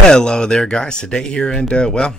Hello there guys, Cedaet here and uh, well,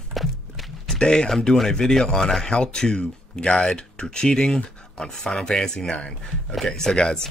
today I'm doing a video on a how-to guide to cheating on Final Fantasy 9. Okay, so guys,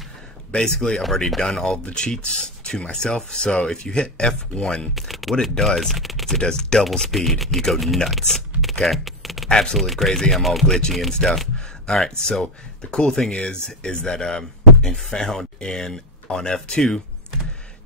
basically I've already done all the cheats to myself, so if you hit F1, what it does is it does double speed, you go nuts, okay? Absolutely crazy, I'm all glitchy and stuff. Alright, so the cool thing is, is that um, and found in on F2,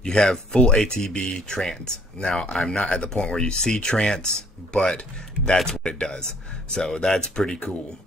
you have full ATB trance. Now, I'm not at the point where you see trance, but that's what it does. So that's pretty cool.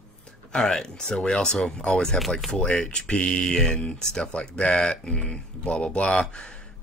Alright, so we also always have like full HP and stuff like that and blah blah blah.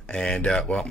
And uh, well,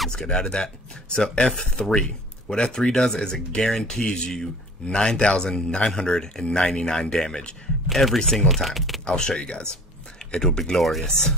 let's get out of that. So F3. What F3 does is it guarantees you 9,999 damage every single time. I'll show you guys. It will be glorious.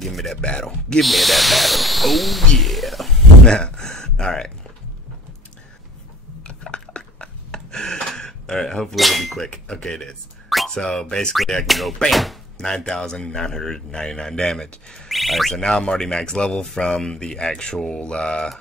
Give me that battle. Give me that battle. Oh yeah. All right. All right. Hopefully it'll be quick. Okay, it is. So basically, I can go bam, nine thousand nine hundred ninety-nine damage. All right. So now I'm already max level from the actual uh,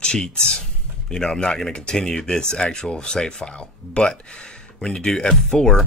cheats. You know, I'm not going to continue this actual save file, but when you do F4,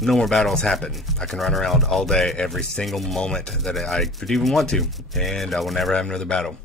no more battles happen. I can run around all day, every single moment that I could even want to, and I will never have another battle.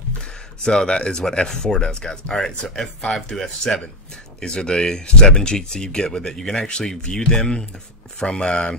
So that is what F4 does, guys. Alright, so F5 through F7. These are the seven cheats that you get with it. You can actually view them from uh,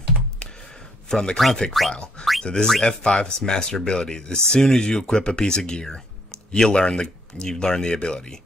from the config file. So this is F5's master ability. As soon as you equip a piece of gear, you learn the you learn the ability.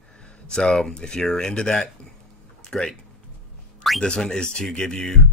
So if you're into that, great. This one is to give you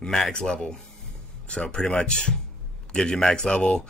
max level. So pretty much gives you max level,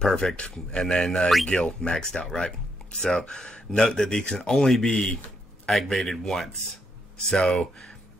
perfect, and then uh, Gil maxed out, right? So note that these can only be activated once. So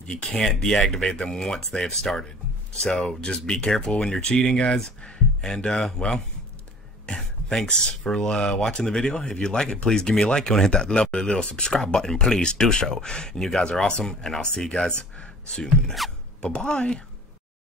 you can't deactivate them once they have started. So just be careful when you're cheating, guys. And uh, well, thanks for uh, watching the video. If you like it, please give me a like. You want to hit that lovely little subscribe button, please do so. And you guys are awesome, and I'll see you guys soon. Bye-bye.